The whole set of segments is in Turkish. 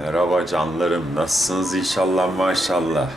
Merhaba canlarım, nasılsınız inşallah maşallah.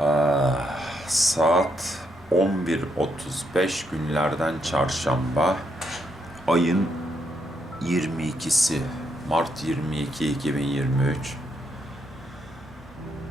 Ah, saat 11.35 günlerden çarşamba, ayın 22'si, Mart 22 2023.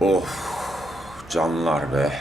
Of, canlar be.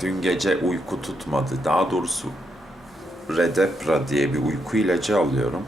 Dün gece uyku tutmadı. Daha doğrusu Redepra diye bir uyku ilacı alıyorum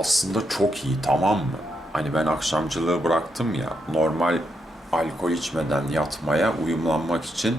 aslında çok iyi tamam mı? Hani ben akşamcılığı bıraktım ya normal alkol içmeden yatmaya uyumlanmak için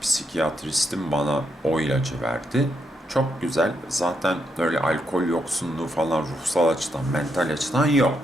psikiyatristim bana o ilacı verdi. Çok güzel. Zaten öyle alkol yoksunluğu falan ruhsal açıdan, mental açıdan yok.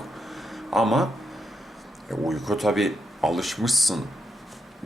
Ama e, uyku tabi alışmışsın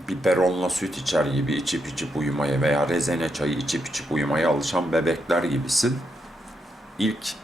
biberonla süt içer gibi içip içip uyumaya veya rezene çayı içip içip uyumaya alışan bebekler gibisin. İlk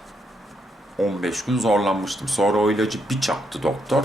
15 gün zorlanmıştım. Sonra o ilacı bir çaktı doktor.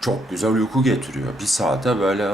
Çok güzel uyku getiriyor. Bir saate böyle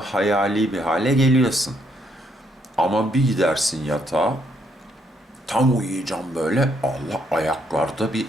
hayali bir hale geliyorsun. Ama bir gidersin yatağa, tam uyuyacağım böyle, Allah ayaklarda bir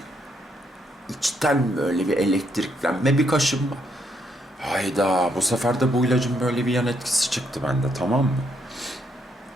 içten böyle bir elektriklenme bir kaşınma. Hayda bu sefer de bu ilacın böyle bir yan etkisi çıktı bende tamam mı?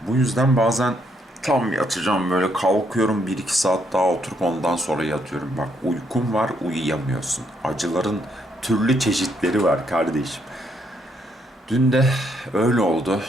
Bu yüzden bazen tam yatacağım böyle kalkıyorum bir iki saat daha oturup ondan sonra yatıyorum. Bak uykum var uyuyamıyorsun. Acıların türlü çeşitleri var kardeşim. Dün de öyle oldu.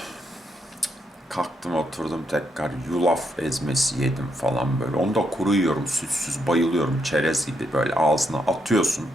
Kalktım oturdum tekrar yulaf ezmesi yedim falan böyle. Onu da kuru yiyorum sütsüz bayılıyorum çerez gibi böyle ağzına atıyorsun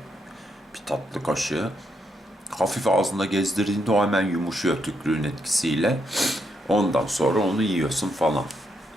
bir tatlı kaşığı. Hafif ağzında gezdirdiğinde o hemen yumuşuyor tükrüğün etkisiyle. Ondan sonra onu yiyorsun falan.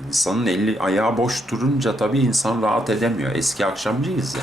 İnsanın eli ayağı boş durunca tabii insan rahat edemiyor. Eski akşamcıyız ya.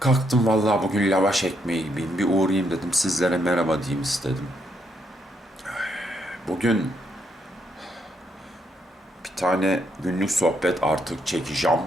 Kalktım vallahi bugün lavaş ekmeği gibiyim. Bir uğrayayım dedim. Sizlere merhaba diyeyim istedim. Bugün bir tane günlük sohbet artık çekeceğim.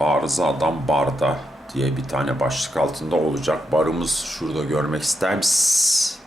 Arıza Adam Barda diye bir tane başlık altında olacak. Barımız şurada görmek ister misiniz?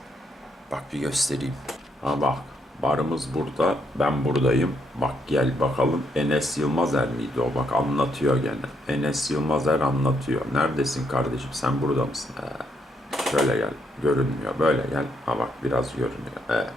Bak bir göstereyim. Ha bak. Barımız burada. Ben buradayım. Bak gel bakalım. Enes Yılmazer miydi o? Bak anlatıyor gene. Enes Yılmazer anlatıyor. Neredesin kardeşim? Sen burada mısın? Ee, şöyle gel. Görünmüyor. Böyle gel. Ha bak biraz görünüyor. Ee.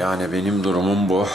Yani benim durumum bu.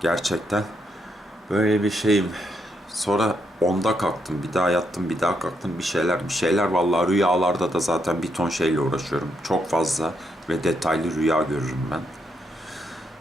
Gerçekten böyle bir şeyim. Sonra onda kalktım, bir daha yattım, bir daha kalktım, bir şeyler, bir şeyler. Vallahi rüyalarda da zaten bir ton şeyle uğraşıyorum. Çok fazla ve detaylı rüya görürüm ben.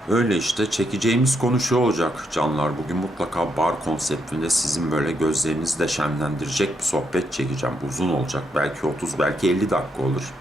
Öyle işte çekeceğimiz konu şu olacak canlar. Bugün mutlaka bar konseptinde sizin böyle gözlerinizi de şenlendirecek bir sohbet çekeceğim. Uzun olacak. Belki 30, belki 50 dakika olur.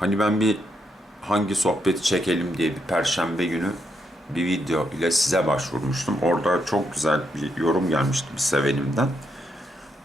Hani ben bir hangi sohbeti çekelim diye bir perşembe günü bir video ile size başvurmuştum. Orada çok güzel bir yorum gelmişti bir sevenimden.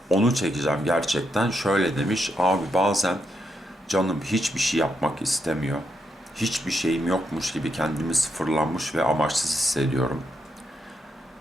Onu çekeceğim gerçekten. Şöyle demiş, abi bazen canım hiçbir şey yapmak istemiyor. Hiçbir şeyim yokmuş gibi kendimi sıfırlanmış ve amaçsız hissediyorum.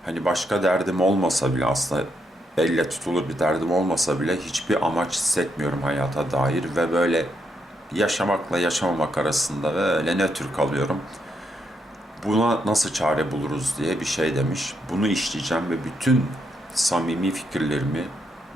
Hani başka derdim olmasa bile aslında elle tutulur bir derdim olmasa bile hiçbir amaç hissetmiyorum hayata dair ve böyle yaşamakla yaşamamak arasında böyle nötr kalıyorum. Buna nasıl çare buluruz diye bir şey demiş. Bunu işleyeceğim ve bütün samimi fikirlerimi,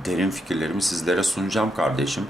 derin fikirlerimi sizlere sunacağım kardeşim.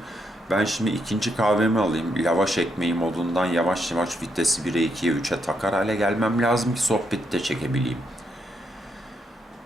Ben şimdi ikinci kahvemi alayım. Lavaş ekmeği modundan yavaş yavaş vitesi 1'e 2'ye 3'e takar hale gelmem lazım ki sohbeti de çekebileyim.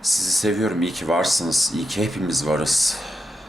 Sizi seviyorum. İyi ki varsınız. İyi ki hepimiz varız.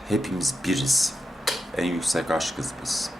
Hepimiz biriz. En yüksek aşkız biz.